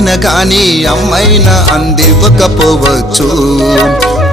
అడిగిన కానీ అమ్మైనా అందివ్వకపోవచ్చు.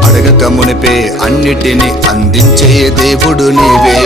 అడగక మునిపే అన్నిటిని అందించే దేవుడు నీవే.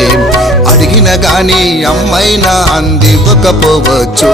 అడిగిన గాని అమ్మైనా అందివ్వకపోవచ్చు.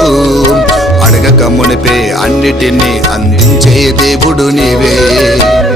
అడగక మునిపే అన్నిటిని అందించే దేవుడు నీవే.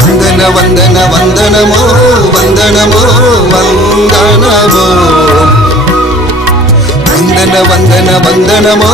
వందన వందన వందనమో వందనమో వందనమో. வந்தன வந்தன வந்தனமோ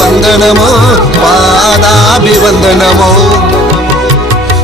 வந்தனமோ பாதாபி வந்தனமோ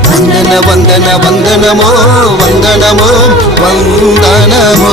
வந்தன வந்தன வந்தனமோ வந்தனமோ வந்தனமோ.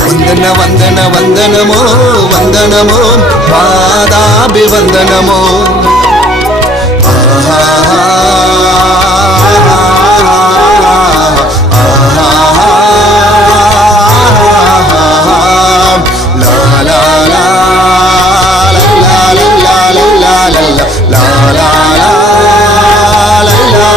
வந்தன வந்தன வந்தனமோ வந்தனமோ பாதாபி வந்தனமோ ஆஹா.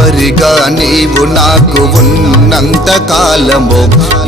కాపరిగా నీవు నాకు ఉన్నంత కాలము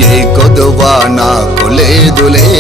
ఏ కొదువా నాకు లేదులే.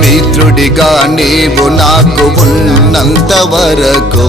మిత్రుడిగా నీవు నాకు ఉన్నంత వరకు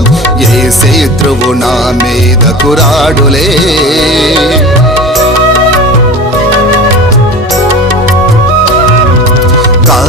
ఏ శత్రువు నా మీద కురాడులే.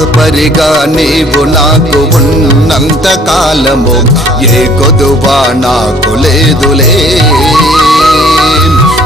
పరిగా నీవు నాకు ఉన్నంత కాలము. ఏ కొదువా నాకు లేదులే.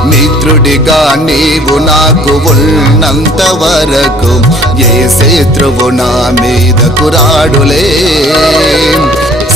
మిత్రుడిగా నీవు నాకు ఉన్నంత వరకు ఏ శత్రువు నా మీద కురాడులే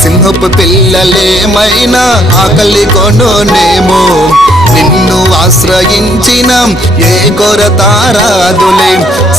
సింహపు పిల్లలేమైనా ఆకలి కొనునేమో? నిన్ను ఆశ్రయించిన ఏ కొరత రాదులే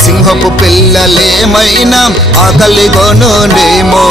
సింహపు పిల్లలేమైనా ఆకలి కొనునేమో?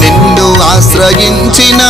నిన్ను ఆశ్రయించిన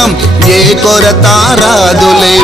ఏ కొరత తారాదులే?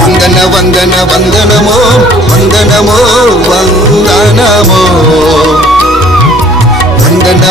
వందన వందన వందనమో వందనమో వందనమో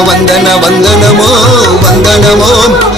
வந்தன வந்தனமோ வந்தனமோ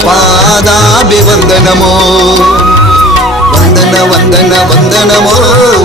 பாதாபி வந்தனமோ வந்தன வந்தன வந்தனமோ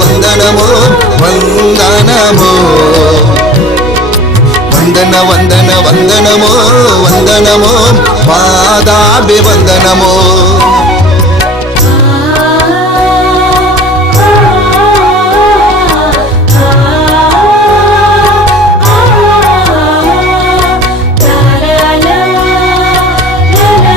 வந்தனமோ வந்தனமோ. வந்தன வந்தன வந்தனமோ வந்தனமோ பாதாபி வந்தனமோ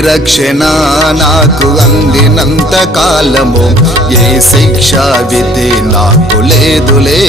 రక్షణ నాకు అందినంత కాలము. ఏ శిక్ష విధి నాకు లేదులే.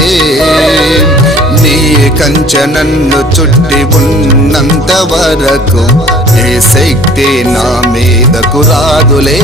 నీ కంచె నన్ను చుట్టి ఉన్నంత వరకు ఏ శక్తి నా మీదకు రాదులే.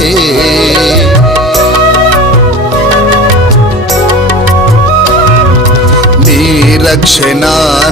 రక్షణ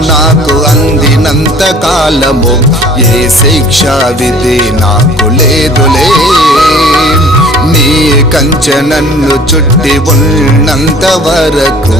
నాకు అందినంత కాలము. ఏ శిక్ష విధి నాకు లేదులే. నీ కంచె నన్ను చుట్టి ఉన్నంత వరకు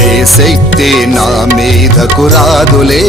ఏ శక్తి నా మీదకు రాదులే.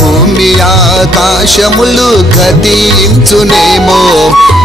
భూమి ఆకాశములు గతించునేమో.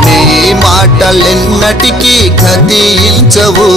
నీ మాటలెన్నటికీ గతించవు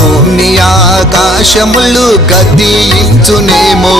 భూమి ఆకాశములు గతించునేమో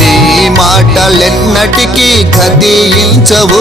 నీ మాటలెన్నటికీ అడ్డాలెన్నటికీ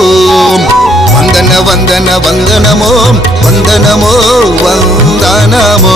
వందన వందన వందనమో వందనమో వందనమో.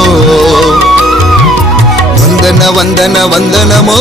వందన వందన వందనమో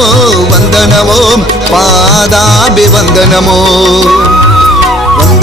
వందనమో పాదాభివందనమో.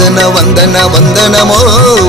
వందన వందన వందనమో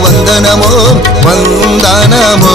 వందనమో వందనమో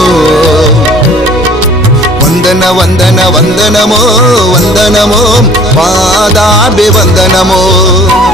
వందన వందన వందనమో వందనమో పాదాభివందనమో అడిగిన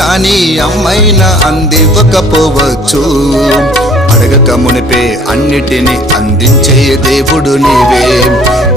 కానీ అమ్మైనా అందివ్వకపోవచ్చు. అడగక మునిపే అన్నిటిని అందించే దేవుడు నీవే.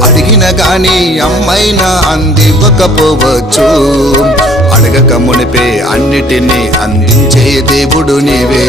అడిగిన కానీ అమ్మైనా అందివ్వకపోవచ్చు. అడగక మునిపే అన్నిటిని అందించే దేవుడు నీవే.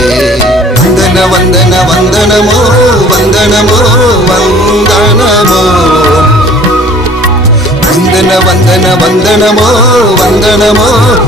వందన వందన వందనమో వందనమో వంద వందన వందన వందనమో వందనమో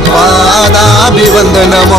పాదాభివందనమో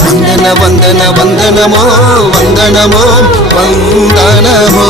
వందన వందన వందనమో వందనమో వందనమో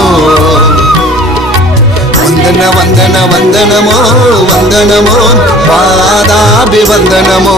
వందన వందన వందనమో వందనమో పాదాభివందనమో